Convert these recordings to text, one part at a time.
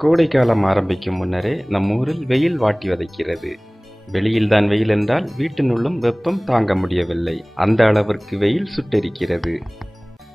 கோடைக்காலம் ஆரம்பிக்கும் முன்னரே நம் ஊரில் வெயில் வாட்டி வதைக்கிறது. வெளியில்தான் வெயில் என்றால் வீட்டினுள்ளும் வெப்பம் தாங்க முடியவில்லை. அந்த அளவிற்கு வெயில் சுட்டெரிக்கிறது.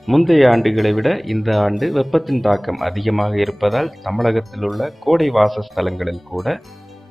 முந்தைய ஆண்டுகளை விட இந்த ஆண்டு வெப்பத்தின் தாக்கம் அதிகமாக இருப்பதால் தமிழகத்தில் உள்ள கோடை வாசஸ்தலங்களில் கூட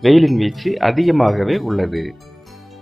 வெயிலின் வீச்சு அதிகமாகவே உள்ளது.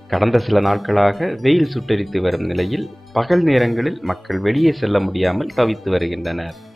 கடந்த சில நாட்களாக வெயில் சுட்டெரித்து வரும் நிலையில் பகல் நேரங்களில் மக்கள் வெளியே செல்ல முடியாமல் தவித்து வருகின்றனர்.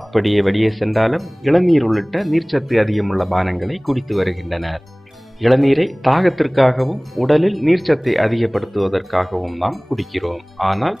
அப்படியே வெளியே சென்றாலும் இளநீர் உள்ளிட்ட நீர்ச்சத்து அதிகமுள்ள பானங்களை குடித்து வருகின்றனர். இளநீரை தாகத்திற்காகவும் உடலில் நீர்ச்சத்தை அதிகப்படுத்துவதற்காகவும் நாம் குடிக்கிறோம். ஆனால்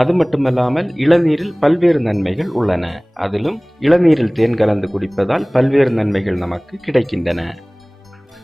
அது மட்டுமல்லாமல் இளநீரில் பல்வேறு நன்மைகள் உள்ளன. அதிலும் இளநீரில் தேன் கலந்து குடிப்பதால் பல்வேறு நன்மைகள் நமக்கு கிடைக்கின்றன.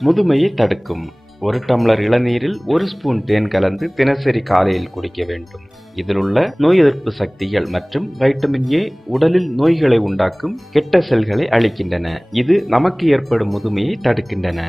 முதுமையை தடுக்கும். ஒரு டம்ளர் இளநீரில் ஒரு ஸ்பூன் தேன் கலந்து தினசரி காலையில் குடிக்க வேண்டும். இதில் உள்ள நோய் எதிர்ப்பு சக்திகள் மற்றும் வைட்டமின் ஏ உடலில் நோய்களை உண்டாக்கும் கெட்ட செல்களை அழிக்கின்றன இது நமக்கு ஏற்படும் முதுமையை தடுக்கின்றன.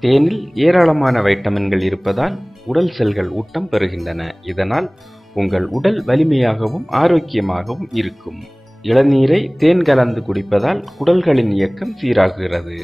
தேனில் ஏராளமான வைட்டமின்கள் இருப்பதால் உடல் செல்கள் ஊட்டம் பெறுகின்றன. இதனால் உங்கள் உடல் வலிமையாகவும் ஆரோக்கியமாகவும் இருக்கும். இளநீரை தேன் கலந்து குடிப்பதால் குடல்களின் இயக்கம் சீராகுகிறது.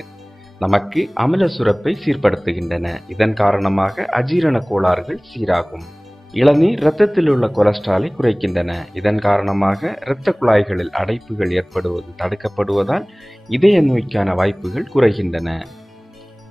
நமக்கு அமில சுரப்பை சீர்படுத்துகின்றன. இதன் காரணமாக அஜீரண கோளாறுகள் சீராகும். இளநீர் இரத்தத்தில் உள்ள கொலஸ்ட்ராலை குறைக்கின்றன. இதன் காரணமாக இரத்த குழாய்களில் அடைப்புகள் ஏற்படுவது தடுக்கப்படுவதால் இதய நோய்க்கான வாய்ப்புகள் குறைகின்றன.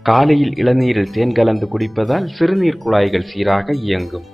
காலையில் இளநீரில் தேன் கலந்து குடிப்பதால் சிறுநீர் குழாய்கள் சீராக இயங்கும்.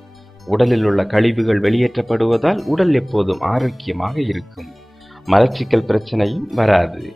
உடலில் உள்ள கழிவுகள் வெளியேற்றப்படுவதால் உடல் எப்போதும் ஆரோக்கியமாக இருக்கும். மலச்சிக்கல் பிரச்சனையும் வராது.